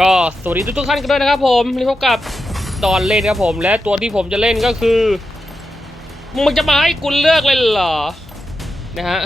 ก็สวัสดีทุกๆท่านกันด้วยนะครับผมนี่พบกับดอนเล่นครับผม และตัวที่ผมจะเล่นก็คือมึงจะมาให้กูเลือกเลยเหรอนะฮะ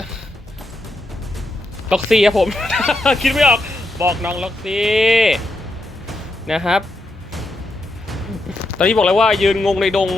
ล็อกซี่ครับผม คิดไม่ออกบอกน้องล็อกซี่นะครับ ตอนนี้บอกเลยว่ายืนงงในดง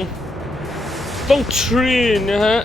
ต้องทรีนะฮะ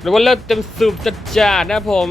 หรือว่าเลือดเต็มสูบจัดจานะผม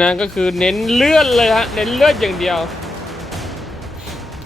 นะก็คือเน้นเลือนเลยฮะเน้นเลือนอย่างเดียว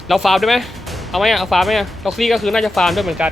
เราฟาร์มได้ไหมเอาไหมอะเอาฟาร์มไหมอะล็อกซี่ก็คือน่าจะฟาร์มด้วยเหมือนกัน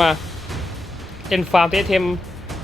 มาเป็นฟาร์มเทเทม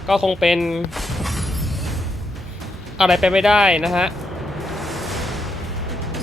ก็คงเป็น อะไรไปไม่ได้นะฮะ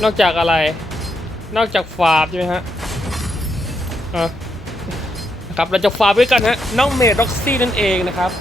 นอกจากอะไร นอกจากฟาร์มใช่ไหมฮะอะนะครับเราจะฟาร์มด้วยกันฮะน้องเมดร็อกซี่นั่นเองนะครับ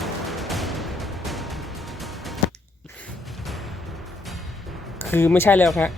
คือไม่ใช่แล้วฮะ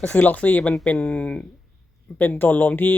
ก็คือล็อกซี่มันเป็นเป็นตัวลมที่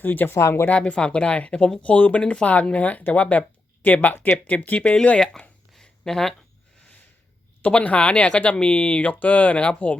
คือจะฟาร์มก็ได้ไม่ฟาร์มก็ได้ แต่ผมคือไม่เน้นฟาร์มนะฮะแต่ว่าแบบเก็บอะเก็บเก็บคีไปเรื่อยอะนะฮะตัวปัญหาเนี่ยก็จะมียอกเกอร์นะครับ ผม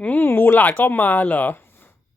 อืมมูลาดก็มาเหรอ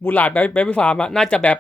มูลาดแบบแบบไม่ฟาร์มอะน่าจะแบบ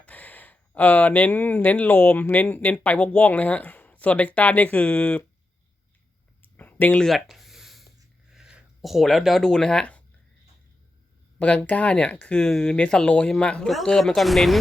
เอ่อเน้นเน้นโลม เน้นเน้นไปว่องๆนะฮะส่วนเด็กต้านี่คือ เด้งเลือด โอ้โห แล้วเดี๋ยวดูนะฮะบากังก้าเนี่ย คือเน้นสโลใช่ไหมยกเกอร์มันก็เน้น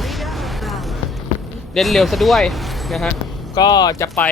เน้นเร็วซะด้วยนะฮะ ก็จะไป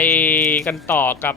กันต่อกับ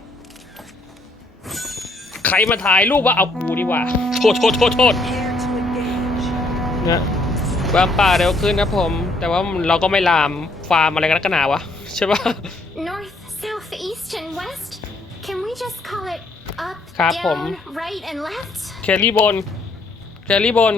ใครมาถ่ายรูปว่าเอากูดีกว่า โทษโทษโทษโทษนะวามป่าเร็วขึ้นนะผม แต่ว่าเราก็ไม่ลามฟาร์มอะไรกันนักกันหนาวะ ใช่ปะ North, south, east, and west? Can we just call it up, ครับผม down, right, and left? เคลลี่บน เคลลี่บน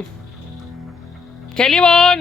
เคลลี่บน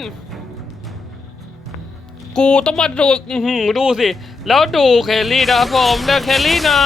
กูต้องมาดูอื้อหือดูสิ แล้วดูเคลลี่นะครับผมเดเคลลี่นะ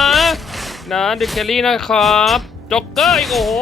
นะเดเคลลี่นะครับจ็อกเกอร์อีกโอ้โห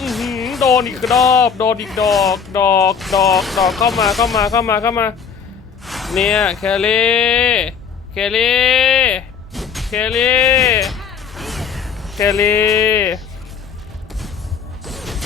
อื้อหือโดนอีกรอบ โดนอีกดอก ดอก ดอก ดอกเข้ามา เข้ามา เข้ามา เข้ามา เนี่ย เคลลี่ เคลลี่ เคลลี่ เคลลี่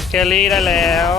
เคลลี่ได้แล้ว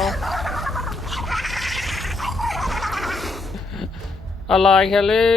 อะไรเคลลี่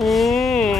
อืม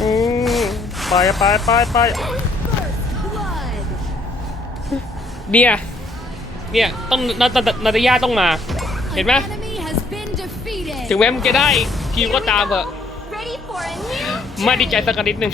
อืมไปไปไปไปเนี่ยเนี่ยต้องนาตานาตาย่าต้องมา เห็นไหม Enemy has been defeated. ถึงแม้มันจะได้ คิวก็ตามเถอะ Ready for a new ไม่ดีใจสักนิดหนึ่ง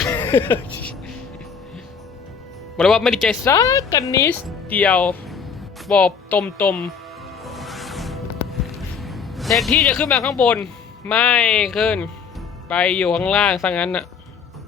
บอกเลยว่าไม่ดีใจสักนิดเดียวบอกตมตมๆแทนที่จะขึ้นมาข้างบน ไม่ขึ้น ไปอยู่ข้างล่างซะงั้นน่ะ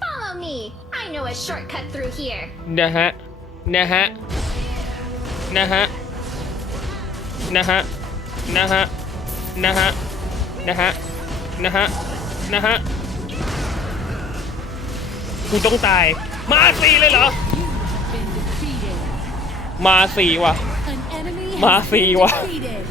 Follow me. I know a shortcut through here. นะฮะ นะฮะ นะฮะ นะฮะ นะฮะ นะฮะ นะฮะ นะฮะ นะฮะ กูต้องตาย มาสี่เลยเหรอ Been defeated. มาสี่ว่ะ An enemy Ma has been phi quá. defeated.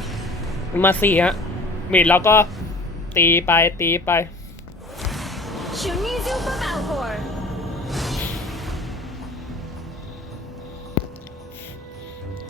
มาสี่ฮะมีดเราก็ตีไปตีไป Shunizu Babalhor.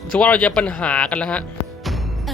ถือว่าเราเจอปัญหากันแล้วฮะ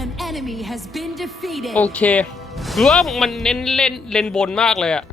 An enemy has been defeated. โอเค คือว่ามันเน้นเล่นเล่นบนมากเลยอะ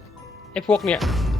ไอพวกเนี้ย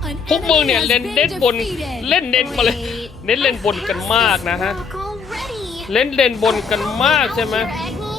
An พวกมึง enemy เนี่ย has เล่น been เล่นบน defeated. เล่นเน้นมาเลยเน้นเล่นบนกันมากนะฮะ Rock already. เล่นเล่นบนกันมากใช่ไหม Here, Agni.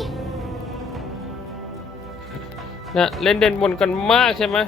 นะเล่นเล่นบนกันมากใช่ไหม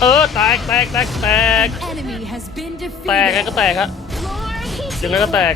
เออแตกแตกแตกแตก Enemy has been แตกไง defeated. ก็แตกฮะ Lord, ยังไงก็แตก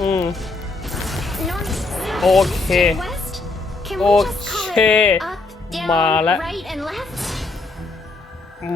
อืม North, south, Okay. east, and west? Can we just call Okay. it up, down, มาแล้ว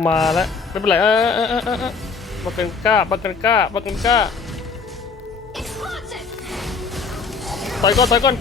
มาแล้วไม่เป็นไรเออเออเออบักกันก้าบักกันก้าบักกันก้า Explosive. ถอยก่อนถอยก่อน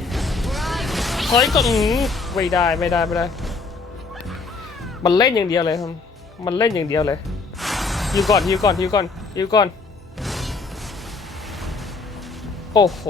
ถอยก่อนไม่ได้ไม่ได้ไม่ได้ มันเล่นอย่างเดียวเลยครับ มันเล่นอย่างเดียวเลยฮิวก่อนฮิวก่อนฮิวก่อนฮิวก่อน โอ้โห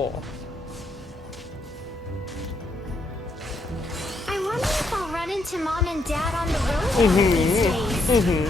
I wonder if I'll run into into mom and dad on the road Mhm. these days. อื้อหือ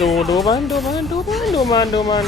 ดูดูมันดูมันดูมันดูมันดูมัน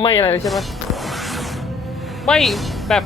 ไม่อะไรเลยใช่ไหมไม่แบบ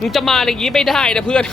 มึงจะมาอย่างนี้ไม่ได้นะเพื่อน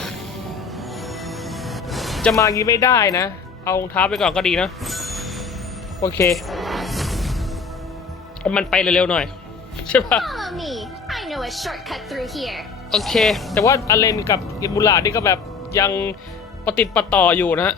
จะมาอย่างนี้ไม่ได้นะ เอารองเท้าไปก่อนก็ดีนะ โอเคให้มันไปเร็วๆหน่อย ใช่ปะ a shortcut through here. โอเค แต่ว่าอเลนกับอิบุลานี่ก็แบบยังปฏิดประต่ออยู่นะฮะ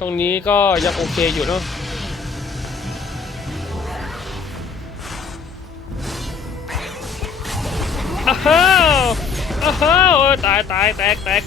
ตรงนี้ก็ยังโอเคอยู่เนาะ อ้าวอ้าวเออตายตายแตกแตก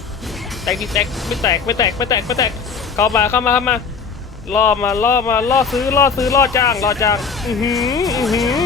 แตกดิแตกไม่แตกไม่แตกไม่แตกไม่แตกเข้ามาเข้ามาเข้ามาล่อมาล่อมาล่อซื้อล่อซื้อล่อจ้างล่อจ้าง อือหืออือหือ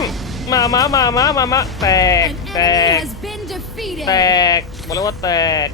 มามามามามามาแตก An แต enemy ก has been defeated. แตกบอกแล้วว่าแตก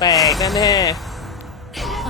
แตกแน่แน่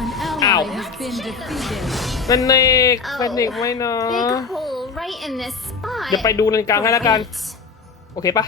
An Ow. ally has been defeated. ๆเป็นเนกเป็นเนกไหมเนาะ Big hole right in this spot. เดี๋ยวไปดูเลนกลางให้แล้วกัน Great. โอเคปะ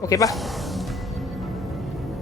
โอเคปะ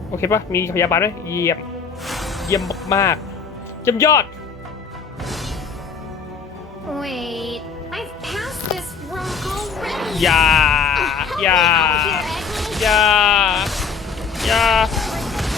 โอเคปะมีพยาบาลไหมเยี่ยม เยี่ยมมากๆเยี่ยมยอด Wait, I've passed this rock already. อย่าอย่าอย่าอย่า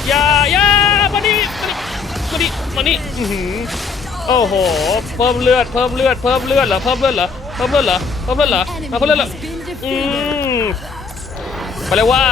อย่าอย่ามาดิมาดิมาดิมาดิอือหือโอ้โห เพิ่มเลือด เพิ่มเลือด เพิ่มเลือดเหรอ เพิ่มเลือดเหรอ เพิ่มเลือดเหรอ เพิ่มเลือดเหรอมาเพิ่มเลือดเหรอ อืมไปเลยว่า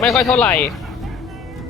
ไม่ค่อยเท่าไหร่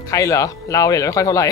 ใครเหรอ เราเนี่ยหละไม่ค่อยเท่าไหร่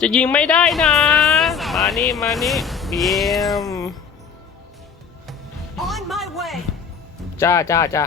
จะยิงไม่ได้นะ มานี่ มานี่ เยี่ยม On my way. จ้าจ้าจ้า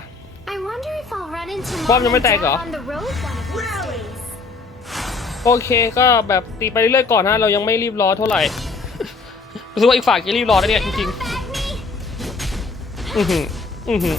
I wonder if I'll run into Bom mom ยังไม่ and แตก dad เหรอ on the road one of these days. โอเคก็แบบตีไปเรื่อยๆก่อนนะเรายังไม่รีบร้อนเท่าไหร่ รู้สึกว่าอีกฝ่ายจะรีบร้อนนะเนี่ยจริง Back me. ๆ อือหืออือหือ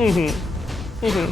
อือหืออือหือ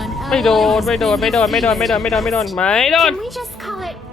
An ไม่โด ally น has ไม่โดน been ไม่โดน ไม่โดน ไม่โดน defeated. ไม่โดน ไม่โดน ไม่โดน Can we just call it a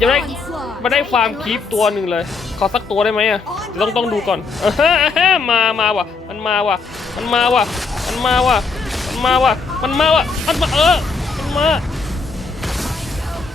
ยังไม่ได้มาได้ฟาร์มคีปตัวหนึ่งเลย ขอสักตัวได้ไหมอะต้องต้องดูก่อนมามาว่ะ มันมาว่ะ มันมาว่ะ มันมาว่ะ มันมาว่ะ มันมาว่ะ มันมาเออ มันมา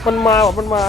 มันมาว่ะ มันมา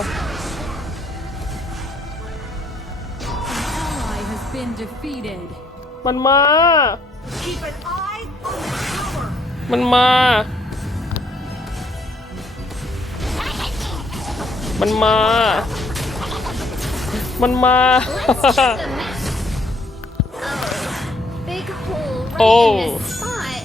มันมา มันมา มันมา มันมา Let's check the map. Oh, big hole right Oh. in this spot.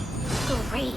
Great.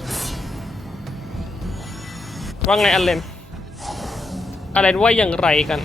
ว่าไงอเลนอเลนว่าอย่างไรกัน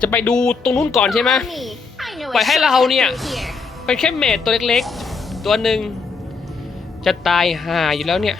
จะไปดูตรงนู้นก่อนใช่ไหม Follow me. I know a Wait, hey, shortcut Lahonia. through here. เป็นแค่เมดตัวเล็กๆ ตัวหนึ่งจะตายห่าอยู่แล้วเนี่ย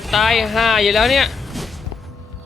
จะตายห่าอยู่แล้วเนี่ย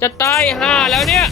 จะตายห่าแล้วเนี่ย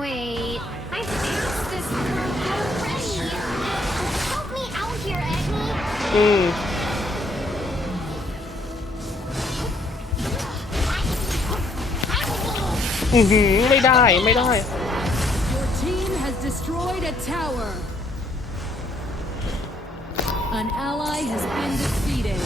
Wait, I've passed this rock already. Help me out here, Agni. อืมอือหือไม่ได้ไม่ได้ Your team has destroyed a tower. An ally has been defeated.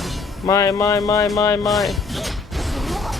ไม่ไม่ไม่ไม่ไม่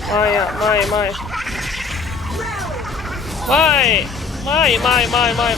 ไม่อะไม่ไม่ไม่ไม่ไม่ไม่ไม่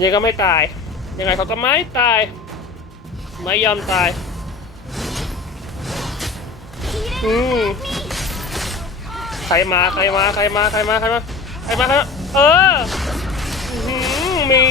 ยังก็ไม่ตาย ยังไงเขาก็ไม่ตาย ไม่ยอมตายอืมใครมาใครมาใครมาใครมาใครมาใครมาเออ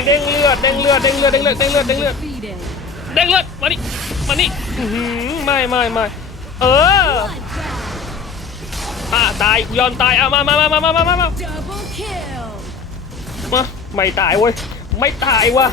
เด้งเลือดเด้งเลือดเด้งเลือดเด้งเลือดเด้งเลือดเด้งเลือดเด้งเลือดมานี่มานี่ไม่ไม่ไม่เอออะตายกูยอมตายเอามามามามามามามามามาไม่ตายเว้ยไม่ตายว่ะ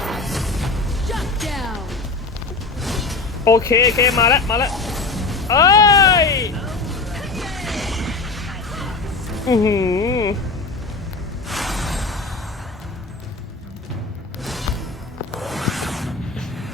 โอเคโอเคมาแล้วมาแล้วเอ้ยอือหือ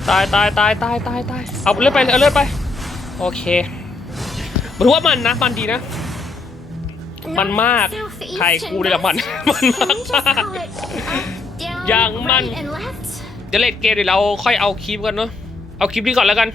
ตายตายตายตายตายตายเอาเลือดไปเอาเลือดไป โอเคถือว่ามันนะ มันดีนะ มันมาก Southeast ใคร and กูเลยละมัน มัน Can มาก we just call it up, down, อย่างมัน right, and left? เดี๋ยวเล่นเกมเดี๋ยวเราค่อยเอาคลิปกันเนาะ เอาคลิปนี้ก่อนแล้วกัน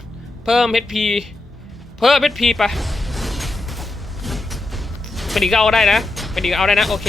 เพิ่ม HP เพิ่ม HP ไปเป็นอีกก็เอาได้นะเป็นอีกเอาได้นะ โอเค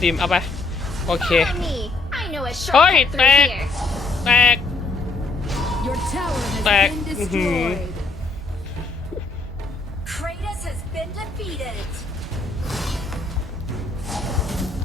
ทีมเอาไป โอเค Follow me. I know a Oi, shortcut through back. here. แตก Your tower has Back. been Mhm. destroyed. Kratos has been defeated.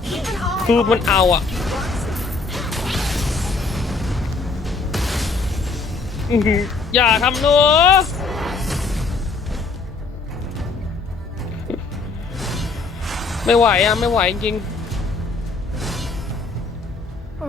Keep an eye คือ on มันเอาอะ อื้อหืออย่าทำหนูไม่ไหวอะ ไม่ไหวจริง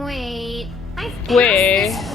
Wait, I've passed Wait. this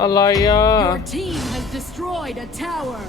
อะไรอะ Your team has destroyed a tower.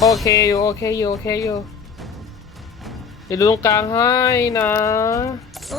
โอเคอยู่โอเคอยู่โอเคอยู่เดี๋ยวดูตรงกลางให้นะ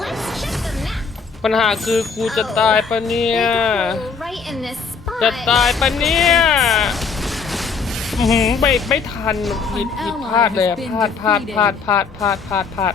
Let's check the map. ปัญหาคือกูจะตายปะเนี่ย Big hole right in this จะ spot. ตายปะเนี่ยอื้อหือไม่ไม่ทันผิดผิดพลาดเลยอะพลาดพลาดพลาดพลาดพลาดพลาดพลาด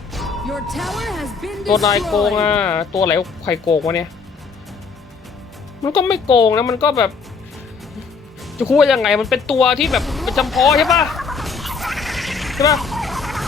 Your tower has been ตัวนายโกง destroyed. อะ ตัวอะไรใครโกงวะเนี่ย มันก็ไม่โกงนะ มันก็แบบ จะพูดว่ายังไงมันเป็นตัวที่แบบเป็นจำเพาะใช่ปะใช่ปะ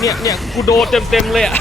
เนี่ยเนี่ยกูโดนเต็มเต็มเลยอะ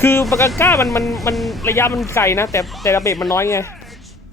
คือปากกาก้ามันมันมันระยะมันไกลนะ แต่แต่ระเบิดมันน้อยไง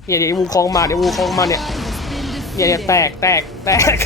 เนี่ยเดี๋ยววูคองมาเดี๋ยววูคองมาเนี่ยเนี่ยเนี่ยแตกแตกแตก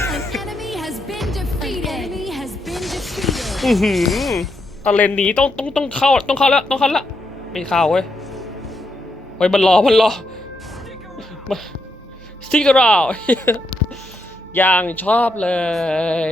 อือหือตะเลนหนีต้องต้องต้องเข้าต้องเข้าแล้วต้องเข้าแล้วไม่เข้าเว้ย เฮ้ยมันรอมันรอสติกเกอร์ราอย่างชอบเลย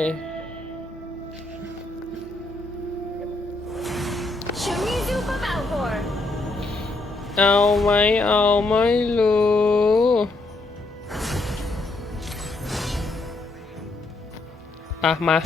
เอาไหมเอาไม่รู้อะมา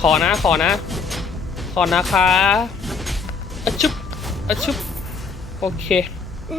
ขอนะขอนะ ขอนะคะอชุบอชุบโอเค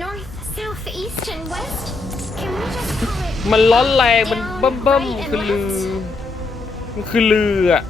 North, south, east, and west. Can we just call it มันร้อนแรงมัน down, เบิ่มเบิ่ม right, and คือลือ left? มันคือลืออะ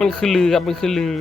มันคือลือครับมันคือลือ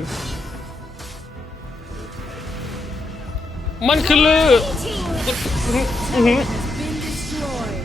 มันคือลือ Meeting. อื้อหือ Has been destroyed.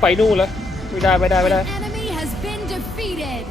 ไปนู่นแล้วไม่ได้ไม่ได้ไม่ได้ An enemy has been defeated.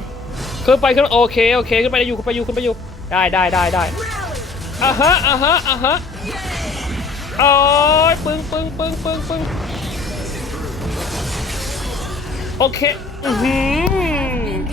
ขึ้นไปขึ้นโอเคโอเคขึ้นไปได้อยู่ขึ้นไปอยู่ขึ้นไปอยู่ได้ได้ได้ได้ อะฮะอะฮะอะฮะโอ้ยปึ้งปึ้งปึ้งปึ้งปึ้งโอเคอือหื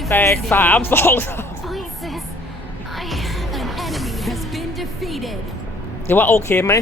อแตกสามสองสาม Voices. I. An enemy has been defeated. ถือว่าโอเคไหม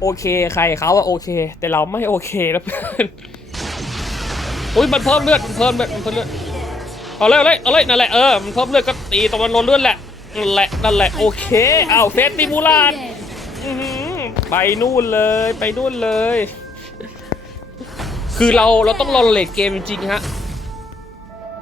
โอเคใครเขาอะโอเค แต่เราไม่โอเคนะเพื่อนอุ้ยมันเพิ่มเลือดมันเพิ่มเลือดมันเพิ่มเลือดเอาเลยเอาเลยเอาเลยนั่นแหละเออมันเพิ่มเลือดก็ตีตรงมันลดเลือดแหละ นั่นแหละนั่นแหละโอเคเอาเฟสติมูลาด Defeated. อื้อหือไปนู่นเลยไปนู่นเลย คือเราเราต้องรอเลดเกมจริงๆฮะ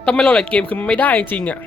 ถ้าไม่รอเลดเกมคือมันไม่ได้จริงๆอะ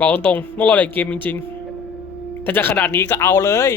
บอกตรงๆต้องรอเลดเกมจริงๆถ้าจะขนาดนี้ก็เอาเลย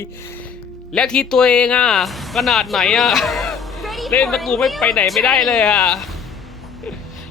และที่ตัวเองอะขนาดไหนอะ Ready เล่น for ตะ a กูไม่ new ไปไหนไม่ได้เลยอะ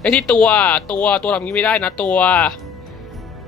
ไอ้ที่ตัวตัวตัวทำงี้ไม่ได้นะตัว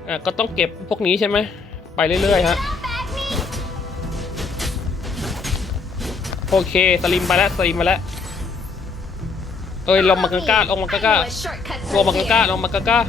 เอ่อก็ต้องเก็บพวกนี้ใช่ไหม ไปเรื่อยๆฮะ Jump at me. โอเคสลิมไปแล้วสลิมไปแล้วเอ้ยลงมากาก้าลงมากาก้า I know a shortcut ลง through มากาก้า here. ลงมากาก้า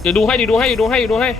เดี๋ยวดูให้เดี๋ยวดูให้เดี๋ยวดูให้เดี๋ยวดูให้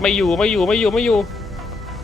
ไม่อยู่ไม่อยู่ไม่อยู่ไม่อยู่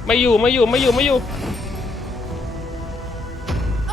ไม่อยู่ไม่อยู่ไม่อยู่ไม่อยู่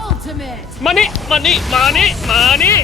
Ultimate. มานี่มานี่มานี่มานี่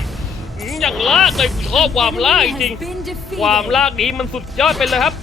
อืมอย่างลากเลยชอบความลากจ Enemy ริง has been ๆ defeated. ความลากนี้มันสุดยอดไปเลยครับ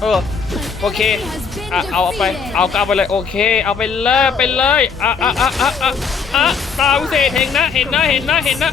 เออโอเคอะเอาไปเอากลับไปเลยโอเค เอาไปเลยไปเลยอะอะอะอะอะอะตาวิเศษเห็นนะเห็นนะเห็นนะเห็นนะ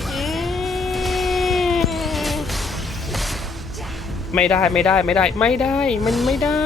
ไม่ได้ไม่ได้ไม่ได้ไม่ได้มันไม่ได้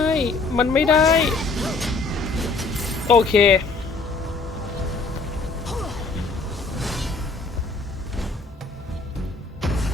มันไม่ได้ โอเค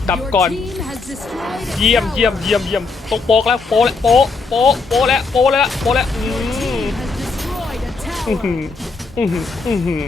ดลับก่อน เยี่ยมเยี่ยมเยี่ยมเยี่ยมต้องโป๊กแล้วโป๊แล้วโป๊โป๊โป๊แล้วโป๊แล้วโป๊แล้วอืมอื้อ tower. หืออื้อหืออื้อหือ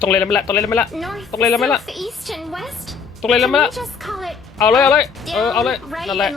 ต้องเล่นแล้วไหมล่ะต้องเล่นแล้วไหมล่ะ North, Tông lên lên mấy lạ. south, east, and west. Tông lên lên Can mấy we lạ. just call it เอาเลยเอาเลยเออเอาเลยนั่นแหละ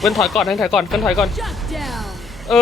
เว้นถอยก่อนให้ถอยก่อนกันถอยก่อนเอ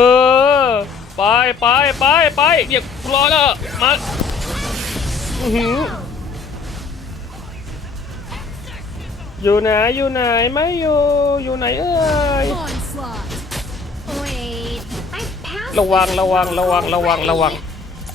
อไปไปไปไปเดี๋ยวรอแล้วมาอือหือ อยู่ไหนอยู่ไหนไม่อยู่อยู่ไหนเอ้ย Onslaught. Wait, I passed ระวัง this ระวัง road ระวังระวัง already. ระวัง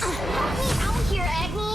Help me out here, Agni.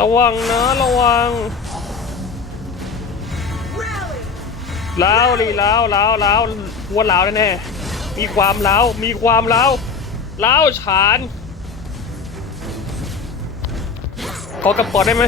ระวังนะระวัง Rally! ล้าวดิล้าวล้าวล้าวหัวล้าวแน่ๆมีความล้าวมีความล้าวล้าวฉานขอกลับก่อนได้ไหม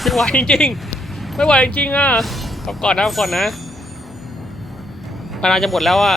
ไม่ไหวจริงๆ ไม่ไหวจริงอะกลับก่อนนะกลับก่อนนะเวลาจะหมดแล้วอะ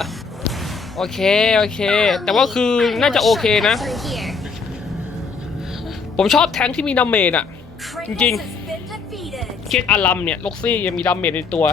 โอเค โอเค แต่ว่าคือน่าจะโอเคนะ ผมชอบแทงที่มีดาเมจอะ Kratos Jing. has been defeated. เคสอารัมเนี่ย ล็อกซี่ยังมีดาเมจในตัว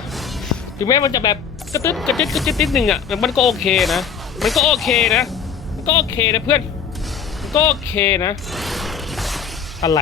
ถึงแม้มันจะแบบกระตึ๊ดกระตึ๊ดกระตึ๊ดนิดนึงอะแต่มันก็โอเคนะ มันก็โอเคนะ มันก็โอเคนะเพื่อน มันก็โอเคนะ อะไร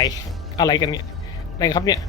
อะไรกันเนี่ย อะไรครับเนี่ย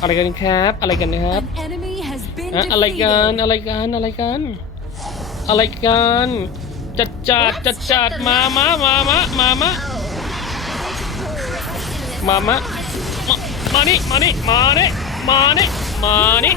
อะไรกันครับ อะไรกันนะครับอะไรกันอะไรกันอะไรกันอะไรกันจัดจัดจัดจัดมามามามามามามามามานี่มานี่มานี่มานี่มานี่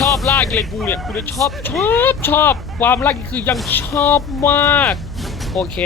ชอบลากเลยกูเนี่ยกูเนี่ยชอบชอบชอบความลากคือยังชอบมาก โอเค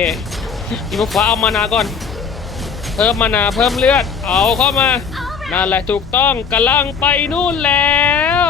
อีกฟ้าเอามานาก่อน เพิ่มมานาเพิ่มเลือด เอาเข้ามา นั่นแหละถูกต้องกำลังไปนู่นแล้ว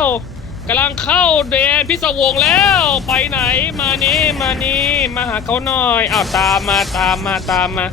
กำลังเข้าแดนพิศวงแล้ว ไปไหนมานี่มานี่มาหาเขาหน่อยอ้าวตามมาตามมาตามมา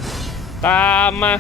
ตามมา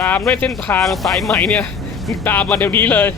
ตามด้วยเส้นทางสายใหม่เนี่ยตามมาเดี๋ยวนี้เลย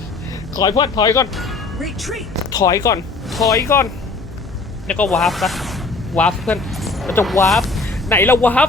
ขอยพวดถอยก่อน Retreat! ถอยก่อน ถอยก่อน แล้วก็วาร์ปซะวาร์ปเพื่อนเราจะวาร์ปไหนละวาร์ป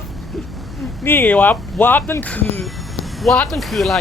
นี่ไงวาร์ปวาร์ปนั่นคือวาร์ปนั่นคืออะไร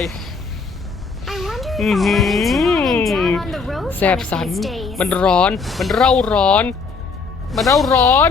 the road แส one บ of สัน these days. มันร้อน มันเร่าร้อน มันเร่าร้อน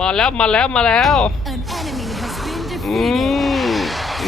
มาแล้วมาแล้วมาแล้ว An enemy has been อื defeated. ม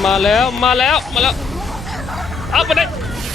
มาแล้วมาแล้วมาแล้วเอาไปได้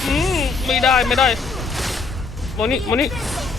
อืมไม่ได้ไม่ได้มานี่มานี่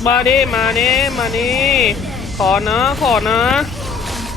มาดิมานี่มานี่ขอนะขอนะ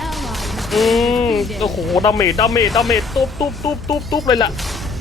Ally อืมโอ้โหดาเมจดาเมจดาเมจตุ๊บตุ๊บตุ๊บตุ๊บตุ๊บเลยล่ะ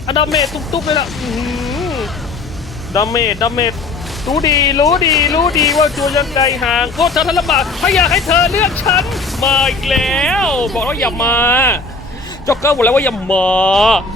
อะดาเมจตุ๊บตุ๊บเลยล่ะอืม ดาเมจดาเมจรู้ดีรู้ดีรู้ดีว่าจูยังไกลห่างโคตรฉันลำบากถ้าอยากให้เธอเลือกฉันมาอีกแล้ว บอกแล้วอย่ามาจ็อกเกอร์บอกแล้วว่าอย่ามา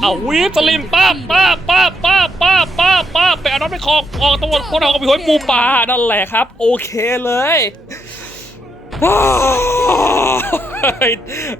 เอาวีฟสลิมป้าบป้าบป้าบป้าบป้าบป้าบป้าบไปเอาน้ำไปคอกออกตำรวจคนเอาไปห้อยปูปลานั่นแหละครับ โอเคเลย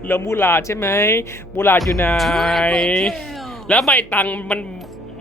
เหลือมูลาดใช่ไหมมูลาดอยู่ไหน triple kill. แล้วไม่ตังค์มัน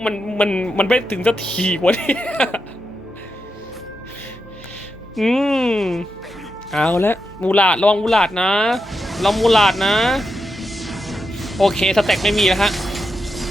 มันมันมันไม่ถึงสักทีวะเนี่ยอืมเอาละมูลาดระวังมูลาดนะระวังมูลาดนะ โอเคสเต็กไม่มีแล้วฮะ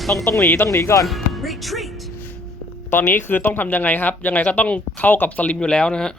ต้องต้องหนีต้องหนีก่อน Retreat! ตอนนี้คือต้องทำยังไงครับ ยังไงก็ต้องเข้ากับสลิมอยู่แล้วนะฮะ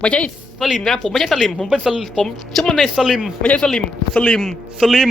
ไม่ใช่สลิมนะ ผมไม่ใช่สลิม ผมเป็นสลิมผมชื่อมันในสลิม ไม่ใช่สลิม สลิม สลิม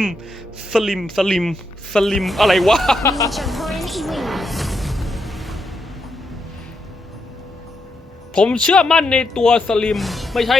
สลิม สลิม สลิมอะไรวะ ผมเชื่อมั่นในตัวสลิม ไม่ใช่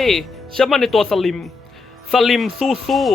เชื่อมั่นในตัวสลิม สลิมสู้สู้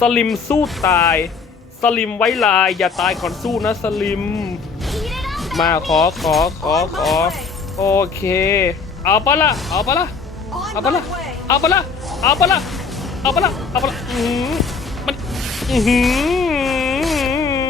สลิมสู้ตาย สลิมไว้ลาย อย่าตายก่อนสู้นะสลิม มาขอขอขอขอโอเค เอาปะละเอาปะละเอาปะละเอาปะละเอาปะละเอาปะละเอาปะละอือหือมันอือหือ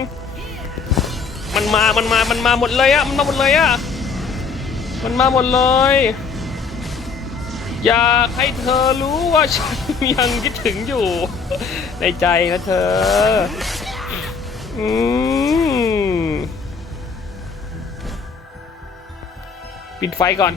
มันมา มันมา มันมาหมดเลยอะมันมาหมดเลยอะ มันมาหมดเลย อยากให้เธอรู้ว่าฉันยังคิดถึงอยู่ ในใจนะเธอ อืมปิดไฟก่อน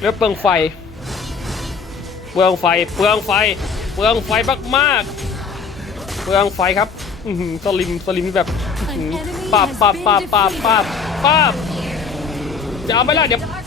แล้วเปลืองไฟ เปลืองไฟ เปลืองไฟ เปลืองไฟมากๆ เปลืองไฟครับอือหือสลิมสลิมแบบอื้อ An หือ enemy ปับ has ปับ been ปับปับ defeated. ปับปับจะเอาไปละเดี๋ยวเ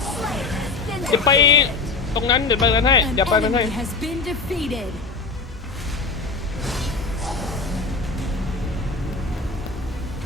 ดี๋ยวไปตรงนั้นเดี๋ยวไปนั้นให้ An เดี๋ยวไปนั้นให้ enemy has been defeated.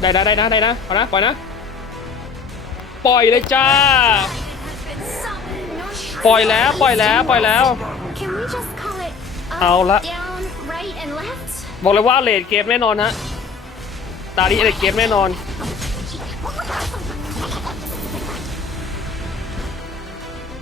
ได้นะได้นะได้นะเอานะปล่อยนะ ปล่อยเลยจ้า ปล่อยแล้วปล่อยแล้วปล่อยแล้ว Can we just call it up, เอาละ down, right, and left? บอกเลยว่าเลดเกมแน่นอนฮะตานี้เลดเกมแน่นอน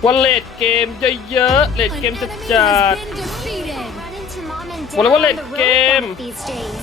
วันเลดเกมเยอะๆเลดเกมจะจัด has been defeated. Run into mom and dad Well, well, on it the road game. one of these days.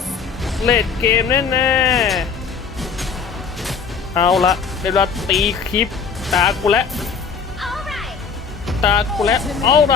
เลดเกมแน่ๆเอาละเดี๋ยวเราตีคลิปตากูแล้วตากูแล้วเอาไร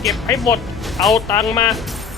เก็บให้หมด เอาตังมา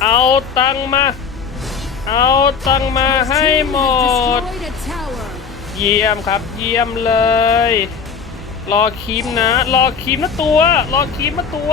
เอาตังมา เอาตังมาให้หมด เยี่ยมครับเยี่ยมเลย รอครีมนะ รอครีมนะตัว รอครีมนะตัว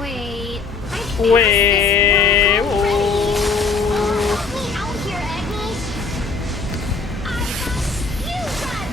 Wait. I เว passed this โอ้ world already. Help me out here, Agnes. I got you, run.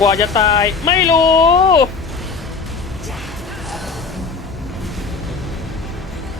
กว่าจะตายไม่รู้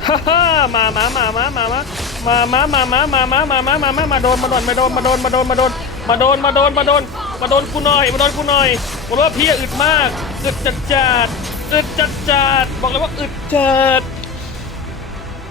ฮ่าฮ่ามามามามามามามามามามามามามามามามามาโดนมาโดนมาโดนมาโดนมาโดนมาโดนมาโดนมาโดนมาโดนมาโดน กูหน่อยมาโดนกูหน่อยบอกเลยว่าพี่อึดมากอึดจัดจัดอึดจัดจัดบอกเลยว่าอึดจัด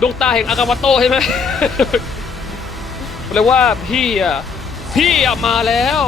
ดวงตาแห่งอากาวาโตใช่ไหมบอกเลยว่าพี่อะพี่อะมาแล้ว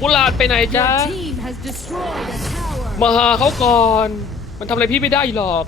บุลาดไปไหนจ๊ะ Your team has destroyed a tower. มาหาเขาก่อน มันทำอะไรพี่ไม่ได้หรอก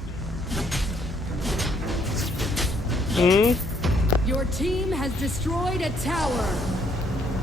อืม Your team has destroyed a tower.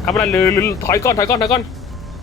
ทำอะไรหรือหรือถอยก่อนถอยก่อนถอยก่อน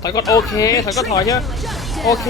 ถอยก่อนโอเคถอยก็ถอยใช่ไหม Shut โอเค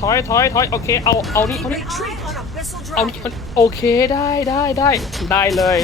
ถอยถอยถอยโอเค เอาเอานี่เอานี่ Retreat on Abyssal เอานี่ Dragon. โอเคได้ได้ได้ได้เลย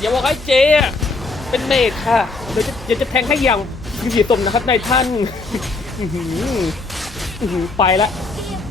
อย่าบอกให้เจอะเป็นเมดค่ะเดี๋ยวจะเดี๋ยวจะแทงให้อย่างมีเสียสมนะครับนายท่านอื้อหืออื้อหือไปละ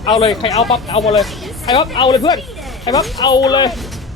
เอาเลยใครเอาปั๊บเอามาเลยใครปั๊บเอาเลยเพื่อนใครปั๊บเอาเลย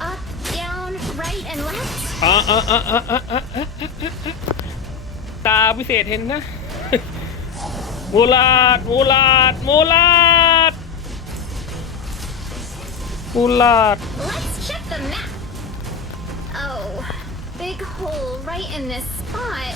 Up, down, right, and left. อ่าอ่าอ่าอ่าอ่าอ่าอ่าตาพิเศษเห็นนะ มูลาดมูลาดมูลาดมูลาด Let's check the map. Oh, big hole right in this spot.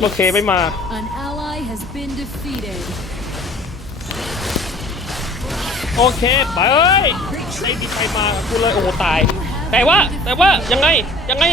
โอ Great. เคไม่มา An ally has been defeated. โอเคไปเอ้ยไอ้ดีใครมากูเลยโอ้โหตาย แต่ว่าแต่ว่ายังไงยังไง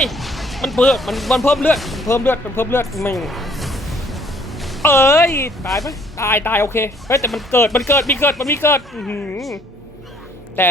มันเพิ่มมันมันเพิ่มเลือดมันเพิ่มเลือดมันเพิ่มเลือดมึง เอ้ยตายไหมตายตายโอเคเฮ้ยแต่มันเกิดมันเกิดมีเกิดมันมีเกิดอืแต่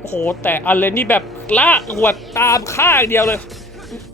โอ้โหแต่อันเลนนี่แบบล่าหัวตามฆ่าอย่างเดียวเลย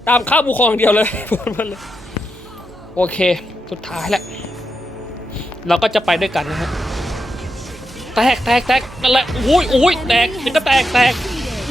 ตามฆ่าบุคคลอย่างเดียวเลยพูดมาเลยโอเค สุดท้ายแหล้วเราก็จะไปด้วยกันนะฮะแตกแตกแตกนั่นแหละอุ้ยอุ้ยแตกมันก็แตกแตก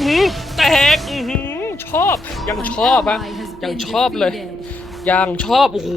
หือแตกหือชอบยังชอบอะยังชอบเลย ยังชอบโอ้โห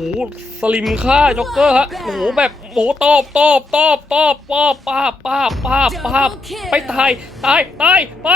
สลิมค่าจ็อกเกอร์ฮะโอ้โหแบบโอ้โหตอบตอบตอบตอบตอบป้าบป้าบป้าบป้าบไปตายตายตายไป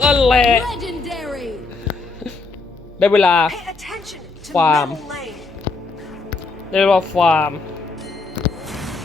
ก็แหละ Legendary. ได้เวลา Pay attention to Farm. Metal Lane. ได้เวลาฟาร์ม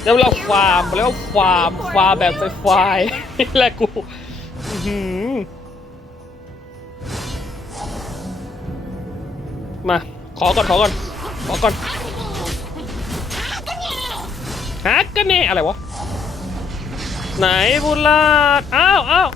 ได้เวลาฟาร์มแล้วฟาร์มฟาร์มแบบไฟไฟนี่แหละกูอื้อหือมา ขอก่อนขอก่อนขอก่อนฮะก็นี่อะไรวะไหนบุญลาดอ้าวอ้าว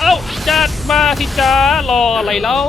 เอ้าจัดมาสิจ้ารออะไรเล่า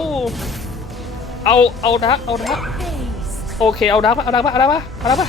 เอาเอาดักเอาดัก Ace. โอเคเอาดักปะเอาดักปะเอาดักปะเอาดักปะ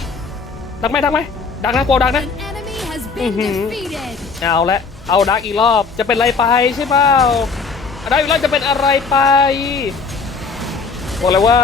ดักไหมดักไหมดักนะกลัวดักนะ An enemy has been Mhm. defeated. เอาละเอาดักอีกรอบจะเป็นอะไรไปใช่เปล่าเอาดักอีกรอบจะเป็นอะไรไปบอกเลยว่า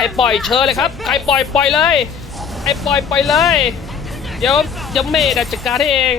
รปล่อยเชิญเลยครับใครปล่อยปล่อยเลยไอ้ปล่อยปล่อยเลย เดี๋ยวเดี๋ยวเมดจัดการให้เอง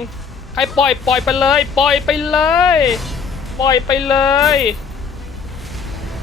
ใครปล่อยปล่อยไปเลย ปล่อยไปเลย ปล่อยไปเลย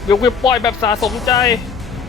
เดี๋ยวกูปล่อยแบบสะสมใจ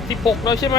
ที่ปกแล้วใช่ไหม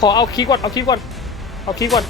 ขอเอาคีย์ก่อนเอาคีย์ก่อนเอาคีย์ก่อน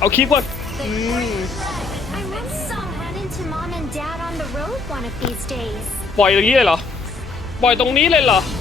เอาคีย์ก่อน I really saw run into mom and dad on the road one of these days. ปล่อยอย่างนี้เลยเหรอ ปล่อยตรงนี้เลยเหรอ Oh,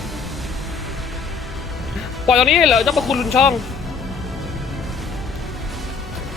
ปล่อยตรงนี้เหรอเจ้าประคุณลุนช่อง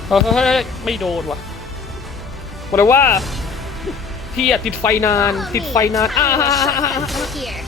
เฮ้ยเฮ้ยเฮ้ยไม่โดนว่ะบอกเลยว่าพี่อะติดไฟนาน ติดไฟนานอ่า I will shut them from here.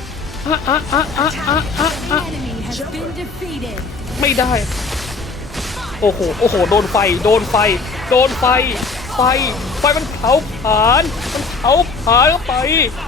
อะอะอะอะอะอะ An enemy has been defeated. ไม่ได้ โอ้โห โอ้โห โดนไฟ โดนไฟ โดนไฟ ไฟ ไฟมันเผาผลาญมันเผาผลาญเข้าไป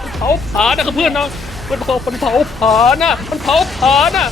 มันเผาผลาญนะครับเพื่อนนะมันเผามันเผาผลาญนะมันเผาผลาญนะ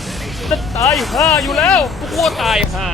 จะตายห่าอยู่แล้วกูกลัวตายห่า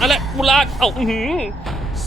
อะไรมูลาดเอ้าอื้อหือ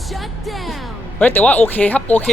Shut down. เฮ้ยแต่ว่าโอเคครับโอเค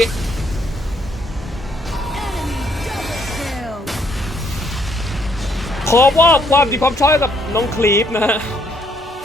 Enemy double kill. ขอว่าความดีความชอบให้กับน้องคลีฟนะฮะ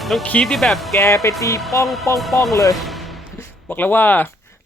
น้องคลีฟที่แบบแกไปตีป้องป้องป้องเลย บอกแล้วว่า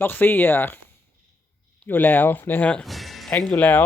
ล็อกซี่อะอยู่แล้วนะฮะแทงค์อยู่แล้ว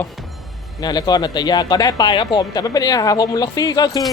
นะแล้วก็นัตยาก็ได้ไปนะผม แต่ไม่เป็นไรครับผมล็อกซี่ก็คือ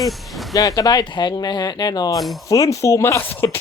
ยังก็ได้แทงนะฮะ แน่นอนฟื้นฟูมากสุด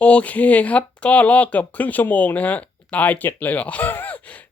โอเคครับ ก็ล่อเกือบครึ่งชั่วโมงนะฮะ ตายเจ็ดเลยเหรอ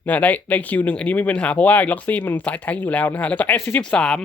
นะได้ได้คิวหนึ่งอันนี้ไม่มีปัญหาเพราะว่าล็อกซี่มันสายแทงอยู่แล้วนะฮะ แล้วก็แอสซิสิบสาม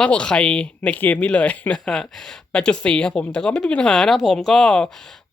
มากกว่าใครในเกมนี้เลยนะฮะแปดจุดสี่ครับผม แต่ก็ไม่มีปัญหานะผมก็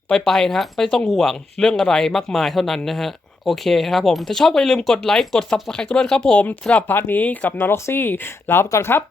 ไปไปนะฮะ ไม่ต้องห่วงเรื่องอะไรมากมายเท่านั้นนะฮะ โอเคครับผม ถ้าชอบก็อย่าลืมกดไลค์ กด subscribe กันด้วยครับผมสำหรับพาร์ทนี้กับนอร์ล็อกซี่ลาไปก่อนครับ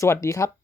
สวัสดีครับ